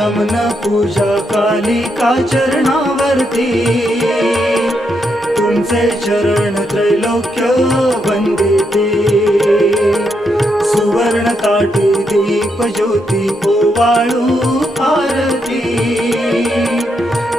नमन पूजा कालिका चरणावरती. तुमचे चरण त्रैलोक्य वंदिते. सुवर्ण काठी दीप ज्योती पोवाळू आरती.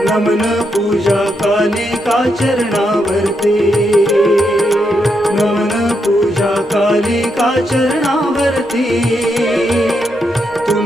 नमन पूजा कालिका चरणावरती. नमन पूजा कालिका चरणावरती.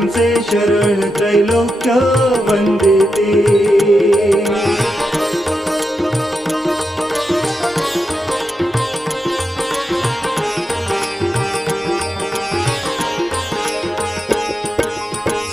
तुमचे शरण त्रैलोक्य वंदिते.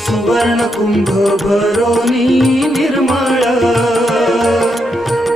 सुवर्ण कुंभ भरोनी निर्मळ.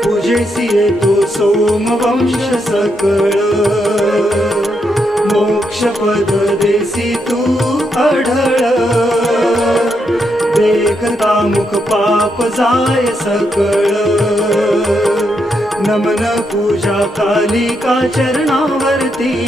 पूजेसी येतो सोमवंश सकळ. मोक्ष पद देसी तू अढळ. पाप जाय सकळ. नमन पूजा कालिका चरणावरती.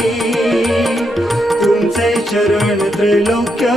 तुमचे चरण त्रैलोक्य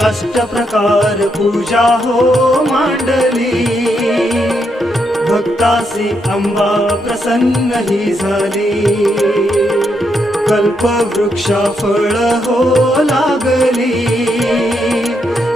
अष्ट प्रकार पूजा हो मांडली. भक्तासी अंबा प्रसन्न ही झाली. कल्पवृक्षा फळ हो लागली.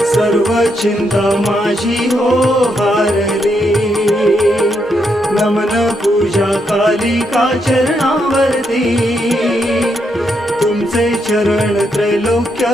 सर्व चिंता माझी हो हारली. नमन पूजा कालिका चरणावरती. तुमचे चरण त्रैलोक्य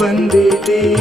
वंदिते.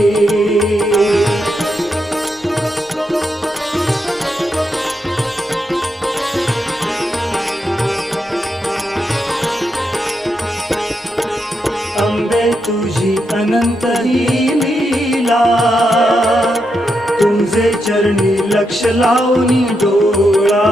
तुझे चरणी लक्ष लावणी डोळा.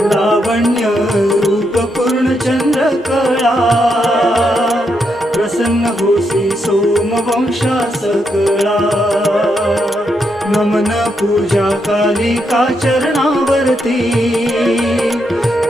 लावण्य रूप पूर्ण चंद्र कळा. प्रसन्न होसी सोमवंशा सकळा. नमन पूजा कालिका चरणावरती.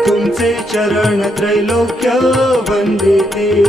तुमचे चरण त्रैलोक्य वंदिते.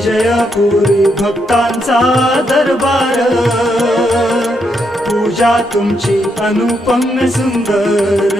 विजयपुरी भक्तांचा दरबार. पूजा तुमची अनुपम सुंदर.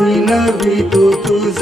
विनवी तो तुझ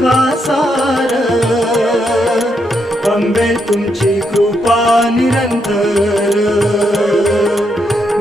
कासार अंबे तुमची कृपा निरंतर.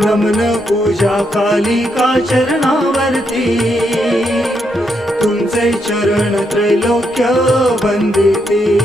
नमन पूजा कालिका चरणावरती. त्यांचे चरण त्रैलोक्य वंदिते।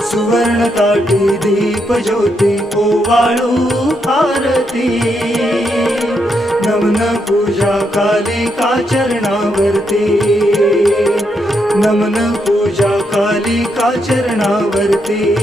सुवर्ण ताटी दीप ज्योती ओवाळू आरती। नमन पूजा कालिका चरणावरती। नमन पूजा कालिका चरणावरती।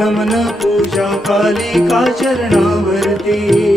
नमन पूजा कालिका चरणावरती।